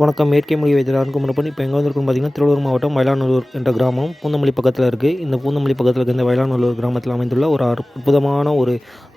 வணக்கம். மேற்கே மொழி வைத்தியர் குமரப்பன். இப்போ எங்கே வந்திருக்கும் பார்த்தீங்கன்னா திருவள்ளூர் மாவட்டம் மயிலானூர் என்ற கிராமம். பூந்தமல்லி பக்கத்தில் இருக்குது இந்த பூந்தமல்லி பக்கத்தில் இருக்க இந்த மயிலானூர் கிராமத்தில் அமைந்துள்ள ஒரு அற்புதமான ஒரு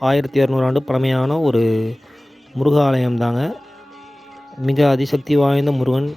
ஆயிரத்தி இரநூறு ஆண்டு பழமையான ஒரு முருக ஆலயம் தாங்க மிக அதிசக்தி வாய்ந்த முருகன்.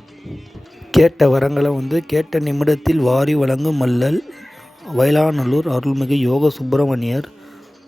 கேட்ட வரங்களை வந்து கேட்ட நிமிடத்தில் வாரி வழங்கும் மல்லல் வயலாநல்லூர் அருள்மிகு யோக சுப்பிரமணியர்.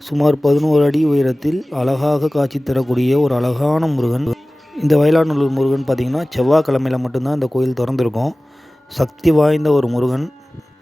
சுமார் பதினோரு அடி உயரத்தில் அழகாக காட்சி தரக்கூடிய ஒரு அழகான முருகன். இந்த வயலாநல்லூர் முருகன் பார்த்திங்கன்னா செவ்வாய்க்கிழமையில் மட்டும்தான் இந்த கோயில் திறந்திருக்கும். சக்தி வாய்ந்த ஒரு முருகன்.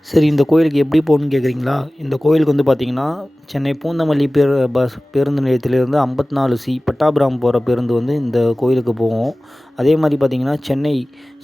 சரி இந்த கோயிலுக்கு எப்படி போகணுன்னு கேட்குறீங்களா? இந்த கோயிலுக்கு வந்து பார்த்திங்கன்னா சென்னை பூந்தமல்லி பேர் பஸ் பேருந்து நிலையத்திலேருந்து ஐம்பத்தி நாலு சி பட்டாபுரம் போகிற பேருந்து வந்து இந்த கோயிலுக்கு போகும். அதே மாதிரி பார்த்திங்கன்னா சென்னை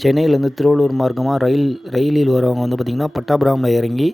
சென்னையிலேருந்து திருவள்ளூர் மார்க்கமாக ரயில் ரயிலில் வரவங்க வந்து பார்த்திங்கன்னா பட்டாபுரமில் இறங்கி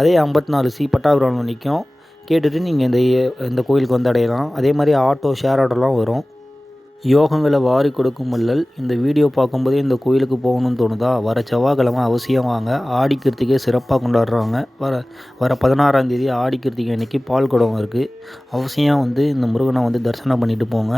அதே ஐம்பத்தி நாலு சி பட்டாபிராமில் நிற்கும். கேட்டுட்டு நீங்கள் இந்த இந்த கோயிலுக்கு வந்து அடையலாம். அதே மாதிரி ஆட்டோ ஷேர் ஆட்டோலாம் வரும். யோகங்களை வாரி கொடுக்கும் மல்லல் இந்த வீடியோ பார்க்கும்போதே இந்த கோயிலுக்கு போகணும்னு தோணுதா? வர செவ்வாய்க்கிழமை அவசியம் வாங்க. ஆடி கிருத்திகை சிறப்பாக கொண்டாடுறாங்க. வர வர பதினாறாம் தேதி ஆடி கிருத்திகை அன்றைக்கி பால் குடம் இருக்குது அவசியம் வந்து இந்த முருகனை வந்து தரிசனம் பண்ணிட்டு போங்க.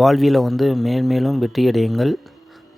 வாழ்வியில் வந்து மேல்மேலும் வெற்றியடையுங்கள்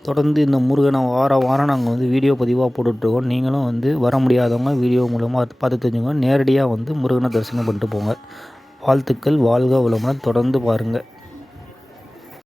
தொடர்ந்து இந்த முருகனை வார வாரம் நாங்கள் வந்து வீடியோ பதிவாக போட்டுட்ருக்கோம் நீங்களும் வந்து வர முடியாதவங்க வீடியோ மூலமாக பார்த்து தெரிஞ்சுங்க நேரடியாக வந்து முருகனை தரிசனம் பண்ணிட்டு போங்க. வாழ்த்துக்கள். வாழ்க வளமுடன் தொடர்ந்து பாருங்கள்